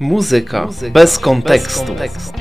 Muzyka, Muzyka bez, kontekstu. bez kontekstu.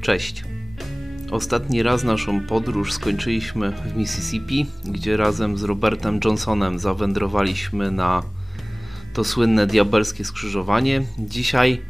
Cześć. Ostatni raz naszą podróż skończyliśmy w Mississippi, gdzie razem z Robertem Johnsonem zawędrowaliśmy na to słynne diabelskie skrzyżowanie. Dzisiaj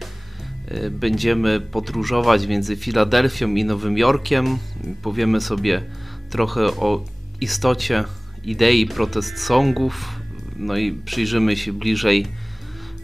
y, będziemy podróżować między Filadelfią i Nowym Jorkiem. Powiemy sobie trochę o istocie idei protest songów, no i przyjrzymy się bliżej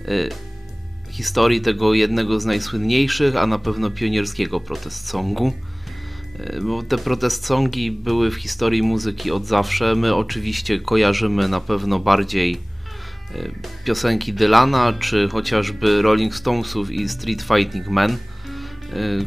y, historii tego jednego z najsłynniejszych, a na pewno pionierskiego protest songu. Y, bo te protest songi były w historii muzyki od zawsze. My oczywiście kojarzymy na pewno bardziej y, piosenki Dylana, czy chociażby Rolling Stonesów i Street Fighting Man,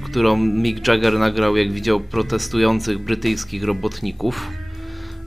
którą Mick Jagger nagrał jak widział protestujących brytyjskich robotników.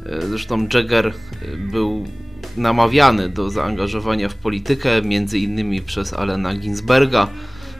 E, zresztą Jagger e, był namawiany do zaangażowania w politykę, między innymi przez Alena Ginsberga,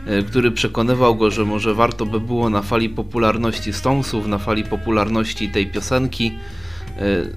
e, który przekonywał go, że może warto by było na fali popularności Stonesów, na fali popularności tej piosenki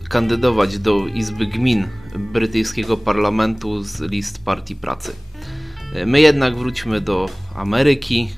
kandydować do Izby Gmin brytyjskiego parlamentu z list Partii Pracy. My jednak wróćmy do Ameryki,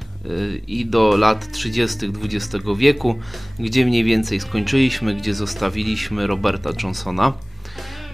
i do lat 30. XX wieku, gdzie mniej więcej skończyliśmy, gdzie zostawiliśmy Roberta Johnsona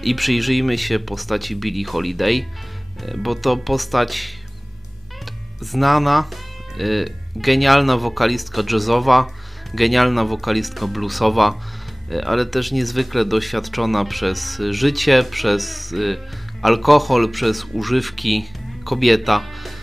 i przyjrzyjmy się postaci Billie Holiday, bo to postać znana, y, genialna wokalistka jazzowa, genialna wokalistka bluesowa, y, ale też niezwykle doświadczona przez życie, przez alkohol, przez używki, kobieta E,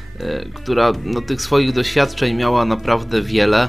która no, tych swoich doświadczeń miała naprawdę wiele.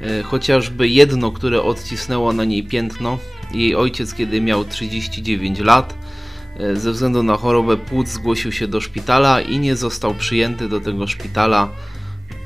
E, chociażby jedno, które odcisnęło na niej piętno. Jej ojciec, kiedy miał 39 lat, e, ze względu na chorobę płuc zgłosił się do szpitala i nie został przyjęty do tego szpitala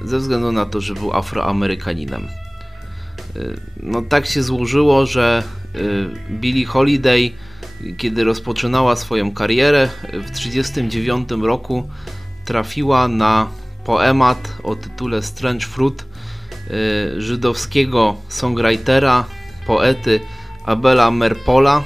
ze względu na to, że był afroamerykaninem. No tak się złożyło, że Billie Holiday, kiedy rozpoczynała swoją karierę w 1939 roku, trafiła na poemat o tytule Strange Fruit y, żydowskiego songwritera, poety Abela Merpola,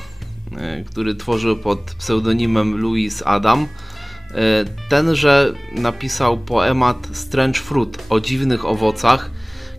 y, który tworzył pod pseudonimem Louis Adam. Y, tenże napisał poemat Strange Fruit o dziwnych owocach,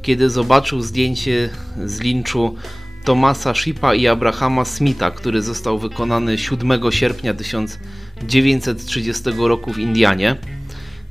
kiedy zobaczył zdjęcie z linczu Tomasa Shipa i Abrahama Smitha, który został wykonany 7 sierpnia 1930 roku w Indianie.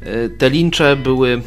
E, te lincze były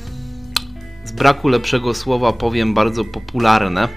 z braku lepszego słowa powiem bardzo popularne,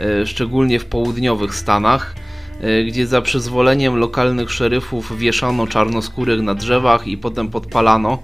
e, szczególnie w południowych Stanach, e, gdzie za przyzwoleniem lokalnych szeryfów wieszano czarnoskórych na drzewach i potem podpalano.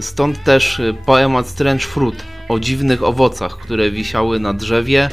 Stąd też poemat Strange Fruit o dziwnych owocach, które wisiały na drzewie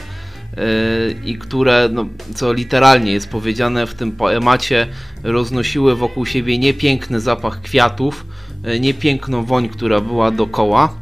i które, no, co literalnie jest powiedziane w tym poemacie, roznosiły wokół siebie niepiękny zapach kwiatów, E, nie piękną woń, która była dokoła,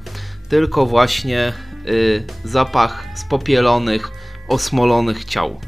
tylko właśnie y, zapach spopielonych, osmolonych ciał.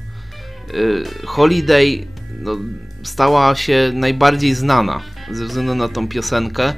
Y, Holiday no, stała się najbardziej znana ze względu na tą piosenkę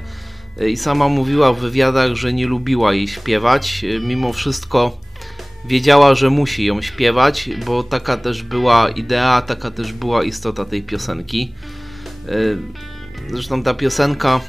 i sama mówiła w wywiadach, że nie lubiła jej śpiewać. Mimo wszystko wiedziała, że musi ją śpiewać, bo taka też była idea, taka też była istota tej piosenki. Zresztą ta piosenka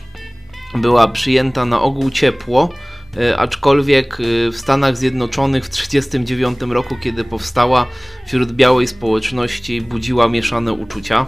była przyjęta na ogół ciepło, e, aczkolwiek e, w Stanach Zjednoczonych w 1939 roku, kiedy powstała, wśród białej społeczności budziła mieszane uczucia.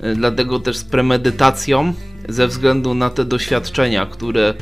E, dlatego też z premedytacją, ze względu na te doświadczenia, które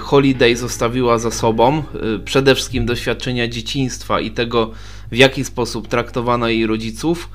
Holiday zostawiła za sobą, przede wszystkim doświadczenia dzieciństwa i tego, w jaki sposób traktowano jej rodziców,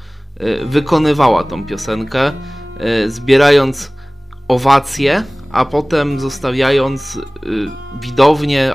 wykonywała tą piosenkę, zbierając owacje a potem zostawiając y, widownię,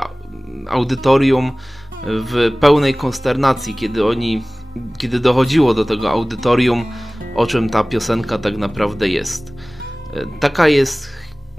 audytorium w pełnej konsternacji, kiedy oni, kiedy dochodziło do tego audytorium, o czym ta piosenka tak naprawdę jest. Y, taka jest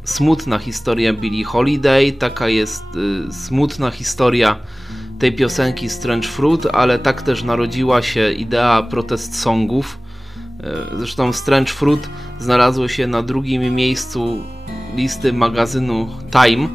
smutna historia Billie Holiday, taka jest y, smutna historia tej piosenki Strange Fruit, ale tak też narodziła się idea protest songów. Zresztą Strange Fruit znalazło się na drugim miejscu listy magazynu Time,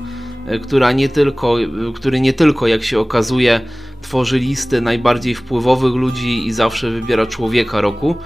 e, która nie tylko, który nie tylko, jak się okazuje, tworzy listy najbardziej wpływowych ludzi i zawsze wybiera człowieka roku,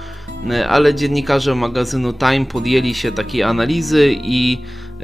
ale dziennikarze magazynu Time podjęli się takiej analizy i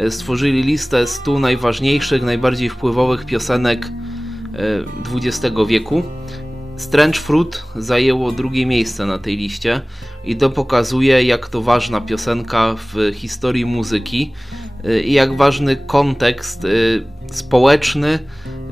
stworzyli listę 100 najważniejszych, najbardziej wpływowych piosenek XX wieku. Strange Fruit zajęło drugie miejsce na tej liście i to pokazuje, jak to ważna piosenka w historii muzyki y, i jak ważny kontekst y, społeczny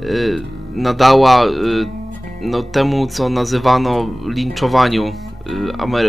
y, nadała no, temu, co nazywano linczowaniu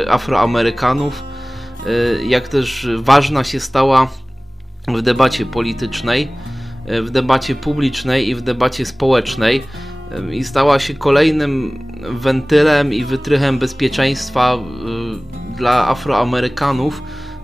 Afroamerykanów, jak też ważna się stała w debacie politycznej, w debacie publicznej i w debacie społecznej i stała się kolejnym wentylem i wytrychem bezpieczeństwa y, dla Afroamerykanów,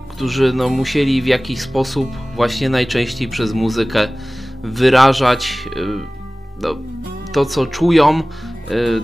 którzy no, musieli w jakiś sposób, właśnie najczęściej przez muzykę, wyrażać y, no, to, co czują, y,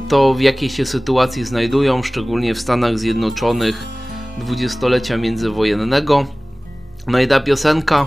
to w jakiej się sytuacji znajdują, szczególnie w Stanach Zjednoczonych dwudziestolecia międzywojennego. No i ta piosenka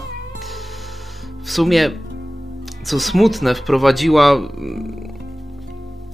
w sumie, co smutne, wprowadziła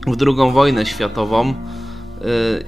w II wojnę światową y,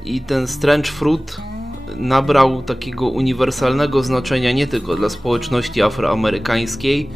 i ten Strange Fruit nabrał takiego uniwersalnego znaczenia nie tylko dla społeczności afroamerykańskiej,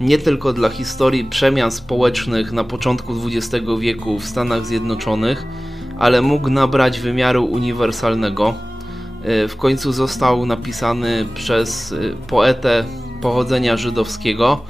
nie tylko dla historii przemian społecznych na początku XX wieku w Stanach Zjednoczonych, ale mógł nabrać wymiaru uniwersalnego. Y, w końcu został napisany przez y, poetę pochodzenia żydowskiego,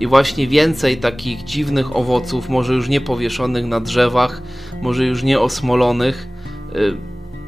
i właśnie więcej takich dziwnych owoców, może już nie powieszonych na drzewach, może już nie osmolonych, y,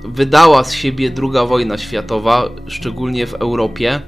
wydała z siebie druga wojna światowa, szczególnie w Europie.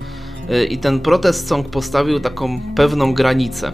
Y, I ten protest song postawił taką pewną granicę.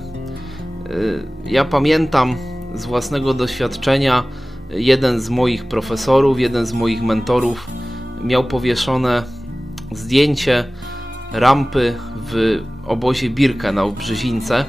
Y, ja pamiętam z własnego doświadczenia, jeden z moich profesorów, jeden z moich mentorów miał powieszone zdjęcie rampy w obozie Birkenau w Brzezińce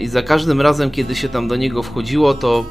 i za każdym razem, kiedy się tam do niego wchodziło, to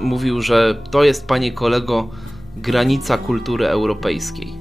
mówił, że to jest, panie kolego, granica kultury europejskiej.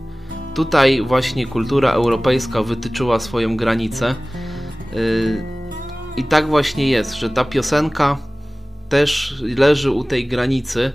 Tutaj właśnie kultura europejska wytyczyła swoją granicę yy, i tak właśnie jest, że ta piosenka też leży u tej granicy,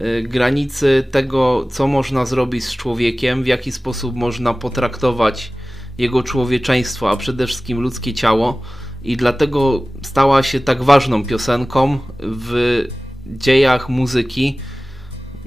yy, granicy tego, co można zrobić z człowiekiem, w jaki sposób można potraktować jego człowieczeństwo, a przede wszystkim ludzkie ciało i dlatego stała się tak ważną piosenką w dziejach muzyki.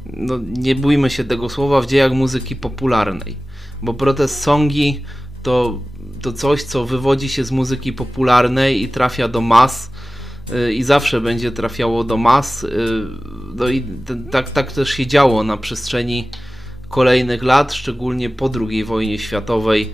No, nie bójmy się tego słowa, w dziejach muzyki popularnej, bo protest songi to, to coś, co wywodzi się z muzyki popularnej i trafia do mas y, i zawsze będzie trafiało do mas. Y, no i tak, tak też się działo na przestrzeni kolejnych lat, szczególnie po II wojnie światowej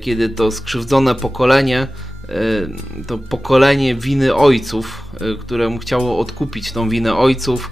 kiedy to skrzywdzone pokolenie, e, to pokolenie winy ojców, e, któremu chciało odkupić tą winę ojców,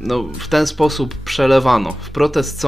no, w ten sposób przelewano. W protest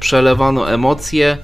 przelewano emocje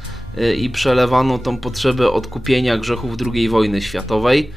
i przelewano tą potrzebę odkupienia grzechów II wojny światowej.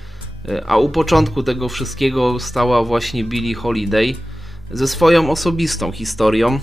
A u początku tego wszystkiego stała właśnie Billie Holiday ze swoją osobistą historią,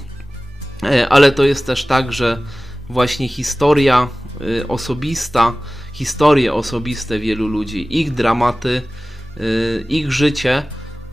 ale to jest też tak, że właśnie historia y, osobista, historie osobiste wielu ludzi, ich dramaty, y, ich życie,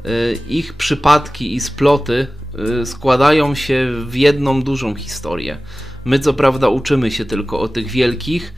y, ich przypadki i sploty składają się w jedną dużą historię. My co prawda uczymy się tylko o tych wielkich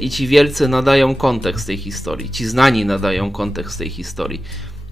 i ci wielcy nadają kontekst tej historii, ci znani nadają kontekst tej historii.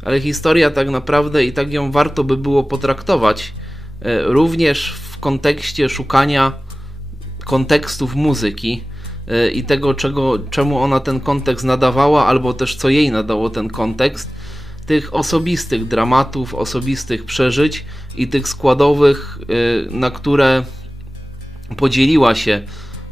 Ale historia tak naprawdę i tak ją warto by było potraktować również w kontekście szukania kontekstów muzyki e, i tego, czego, czemu ona ten kontekst nadawała, albo też co jej nadało ten kontekst, tych osobistych dramatów, osobistych przeżyć i tych składowych, e, na które podzieliła się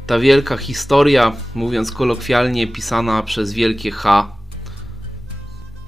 ta wielka historia, mówiąc kolokwialnie, pisana przez wielkie H.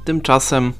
Tymczasem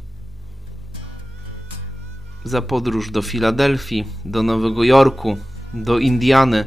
za podróż do Filadelfii, do Nowego Jorku, do Indiany,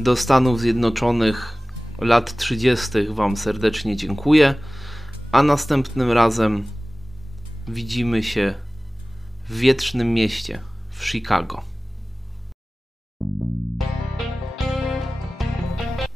do Stanów Zjednoczonych lat 30. Wam serdecznie dziękuję, a następnym razem widzimy się w wietrznym mieście w Chicago.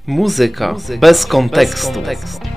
Muzyka, Muzyka bez, kontekstu. bez kontekstu.